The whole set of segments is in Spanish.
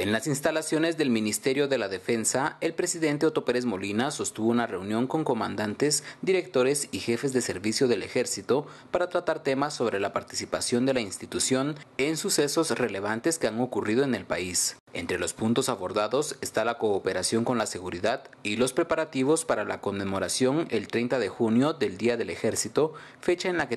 En las instalaciones del Ministerio de la Defensa, el presidente Otto Pérez Molina sostuvo una reunión con comandantes, directores y jefes de servicio del ejército para tratar temas sobre la participación de la institución en sucesos relevantes que han ocurrido en el país. Entre los puntos abordados está la cooperación con la seguridad y los preparativos para la conmemoración el 30 de junio del Día del Ejército, fecha en la que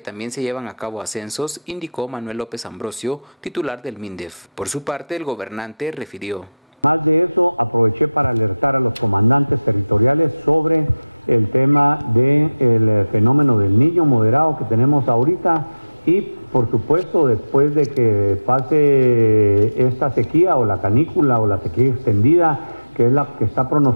también se llevan a cabo ascensos, indicó Manuel López Ambrosio, titular del MINDEF. Por su parte, el gobernante refirió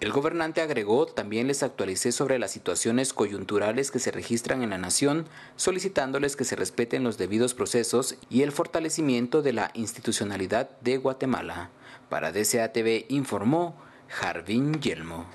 El gobernante agregó, también les actualicé sobre las situaciones coyunturales que se registran en la nación, solicitándoles que se respeten los debidos procesos y el fortalecimiento de la institucionalidad de Guatemala. Para DCATV informó Jarvin Yelmo.